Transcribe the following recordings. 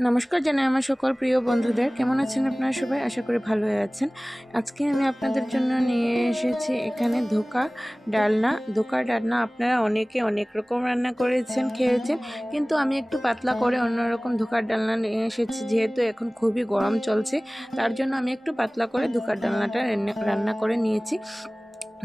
নমস্কার জানাই আমার সকল প্রিয় বন্ধুদের। কেমন আছেন আপনারা সবাই? আশা করি ভালো আছেন। আজকে আমি আপনাদের জন্য নিয়ে এসেছি এখানে ধোকা ডালনা। ধোকা ডালনা আপনারা অনেকে অনেক রকম রান্না করেছেন, খেয়েছেন। কিন্তু আমি একটু পাতলা করে অন্যরকম ধোকার ডালনা নিয়ে এসেছি। যেহেতু এখন খুবই গরম চলছে, তার জন্য আমি একটু পাতলা করে ধোকার ডালনাটা রান্না- করে নিয়েছি।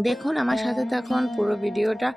দেখুন, আমার সাথে থাকুন পুরো ভিডিওটা।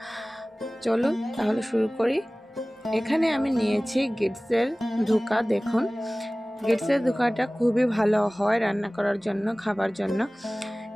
চলুন, তাহলে শুরু করি। এখানে আমি নিয়েছি গিটসের ধোকা, দেখুন। গিটসের ধোকাটা খুবই ভালো হয় রান্না করার জন্য, খাবার জন্য।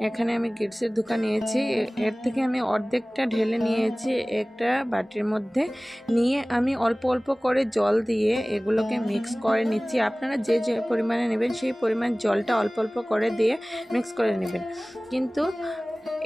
এখানে আমি গিটসের ধোকা নিয়েছি। এর থেকে আমি অর্ধেকটা ঢেলে নিয়েছি একটা বাটির মধ্যে। নিয়ে আমি অল্প অল্প করে জল দিয়ে এগুলোকে মিক্স করে নিচ্ছি। আপনারা যে যে পরিমাণে নেবেন, সেই পরিমাণ জলটা অল্প অল্প করে দিয়ে মিক্স করে নেবেন। কিন্তু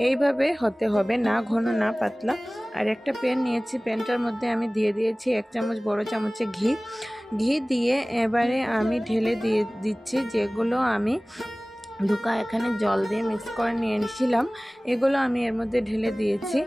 এইভাবে হতে হবে। না ঘন, না পাতলা। আর একটা প্যান নিয়েছি। প্যানটার মধ্যে আমি দিয়ে দিয়েছি এক চামচ বড় চামচে ঘি। ঘি দিয়ে এবারে আমি ঢেলে দিয়ে দিচ্ছি যেগুলো আমি ধোকা এখানে জল দিয়ে মিক্স করে নিয়ে নিয়েছিলাম। এগুলো আমি এর মধ্যে ঢেলে দিয়েছি।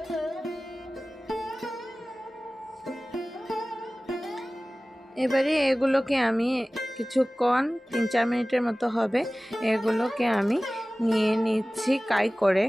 এবারে এগুলোকে আমি কিছুক্ষণ তিন চার মিনিটের মতো হবে। এগুলোকে আমি নিয়ে নিচ্ছি কাই করে।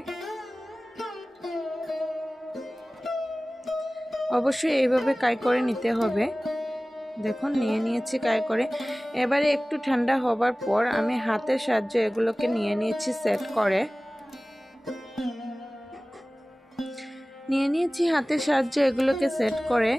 অবশ্যই এইভাবে কাই করে নিতে হবে। দেখুন, নিয়ে নিয়েছি কাই করে। এবারে একটু ঠান্ডা হবার পর আমি হাতের সাহায্যে এগুলোকে নিয়ে নিয়েছি সেট করে। নিয়ে নিয়েছি হাতের সাহায্যে এগুলোকে সেট করে।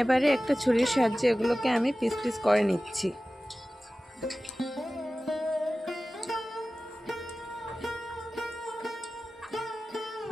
এবারে একটা ছুরির সাহায্যে এগুলোকে আমি পিস পিস করে নিচ্ছি।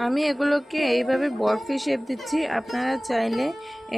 আমি এগুলোকে এইভাবে বরফি শেপ দিচ্ছি। আপনারা চাইলে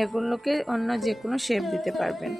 এগুলোকে অন্য যে কোনো শেপ দিতে পারবেন।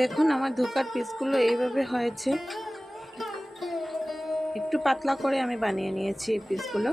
দেখুন, আমার ধোকার পিসগুলো এইভাবে হয়েছে। একটু পাতলা করে আমি বানিয়ে নিয়েছি এই পিসগুলো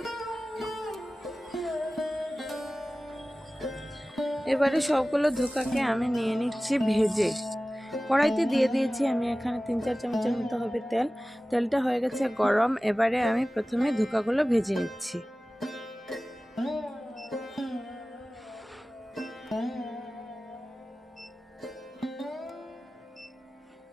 এবারে সবগুলো ধোকাকে আমি নিয়ে নিচ্ছি ভেজে। কড়াইতে দিয়ে দিয়েছি আমি এখানে তিন চার চামচের মতো হবে তেল। তেলটা হয়ে গেছে গরম, এবারে আমি প্রথমে ধোকাগুলো ভেজে নিচ্ছি।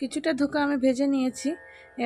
কিছুটা ধোকা আমি ভেজে নিয়েছি।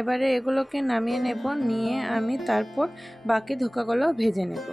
এবারে এগুলোকে নামিয়ে নেব, নিয়ে আমি তারপর বাকি ধোকাগুলো ভেজে নেব।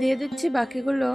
দিয়ে দিচ্ছি বাকিগুলো।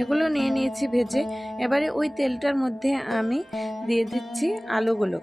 এগুলো নিয়ে নিয়েছি ভেজে। এবারে ওই তেলটার মধ্যে আমি দিয়ে দিচ্ছি আলুগুলো।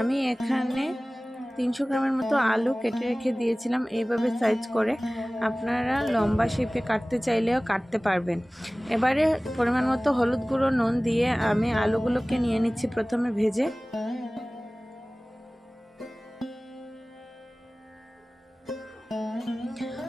আমি এখানে তিনশো গ্রামের মতো আলু কেটে রেখে দিয়েছিলাম। এইভাবে সাইজ করে আপনারা লম্বা শেপে কাটতে চাইলেও কাটতে পারবেন। এবারে পরিমাণ মতো হলুদ গুঁড়ো, নুন দিয়ে আমি আলুগুলোকে নিয়ে নিচ্ছি প্রথমে ভেজে।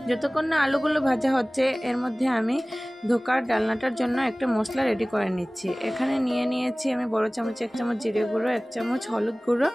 যতক্ষণ না আলুগুলো ভাজা হচ্ছে, এর মধ্যে আমি ধোকার ডালনাটার জন্য একটা মশলা রেডি করে নিচ্ছি। এখানে নিয়ে নিয়েছি আমি বড় চামচ, এক চামচ জিরে গুঁড়ো, এক চামচ হলুদ গুঁড়ো,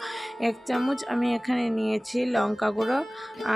এক চামচ আমি এখানে নিয়েছি লঙ্কা গুঁড়ো,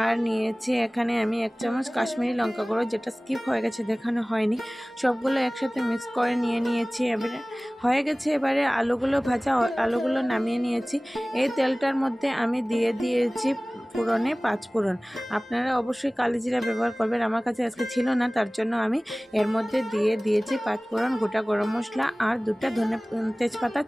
আর নিয়েছি এখানে আমি এক চামচ কাশ্মীরি লঙ্কা গুঁড়ো, যেটা স্কিপ হয়ে গেছে, দেখানো হয়নি। সবগুলো একসাথে মিক্স করে নিয়ে নিয়েছি। এবারে হয়ে গেছে এবারে আলুগুলো ভাজা, আলুগুলো নামিয়ে নিয়েছি। এই তেলটার মধ্যে আমি দিয়ে দিয়েছি ফোড়নে পাঁচ ফোড়ন। আপনারা অবশ্যই কালিজিরা ব্যবহার করবেন, আমার কাছে আজকে ছিল না, তার জন্য আমি এর মধ্যে দিয়ে দিয়েছি পাঁচফোড়ন গোটা গরম মশলা আর দুটা ধনে তেজপাতা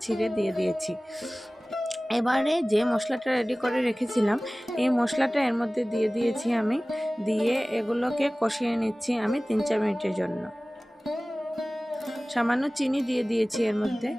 ছিঁড়ে দিয়ে দিয়েছি। এবারে যে মশলাটা রেডি করে রেখেছিলাম, এই মশলাটা এর মধ্যে দিয়ে দিয়েছি আমি। দিয়ে এগুলোকে কষিয়ে নিচ্ছি আমি তিন চার মিনিটের জন্য। সামান্য চিনি দিয়ে দিয়েছি এর মধ্যে।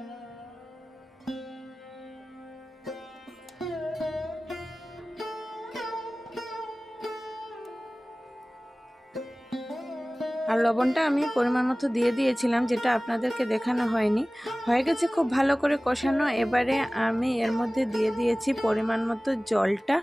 আর লবণটা আমি পরিমাণ মতো দিয়ে দিয়েছিলাম, যেটা আপনাদেরকে দেখানো হয়নি। হয়ে গেছে খুব ভালো করে কষানো। এবারে আমি এর মধ্যে দিয়ে দিয়েছি পরিমাণ মতো জলটা।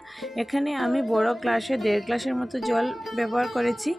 এখানে আমি বড় গ্লাসে, দেড় গ্লাসের মতো জল ব্যবহার করেছি।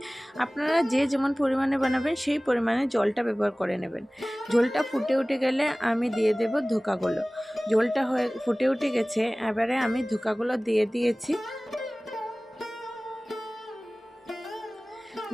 আপনারা যে যেমন পরিমাণে বানাবেন, সেই পরিমাণে জলটা ব্যবহার করে নেবেন। ঝোলটা ফুটে উঠে গেলে আমি দিয়ে দেব ধোকাগুলো। ঝোলটা হয়ে, ফুটে উঠে গেছে। এবারে আমি ধোকাগুলো দিয়ে দিয়েছি।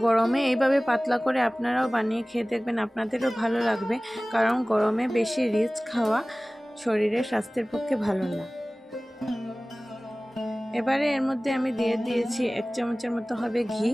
গরমে এইভাবে পাতলা করে আপনারাও বানিয়ে খেয়ে দেখবেন, আপনাদেরও ভালো লাগবে। কারণ গরমে বেশি রিচ খাওয়া শরীরের স্বাস্থ্যের পক্ষে ভালো না। এবারে এর মধ্যে আমি দিয়ে দিয়েছি এক চামচের মতো হবে ঘি।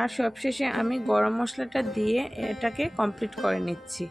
আর সবশেষে আমি গরম মশলাটা দিয়ে এটাকে কমপ্লিট করে নিচ্ছি।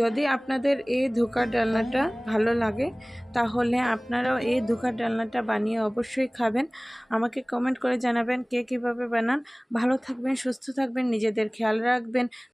যদি আপনাদের এই ধোকার ডালনাটা ভালো লাগে, তাহলে আপনারাও এই ধোকার ডালনাটা বানিয়ে অবশ্যই খাবেন। আমাকে কমেন্ট করে জানাবেন কে কীভাবে বানান। ভালো থাকবেন, সুস্থ থাকবেন, নিজেদের খেয়াল রাখবেন।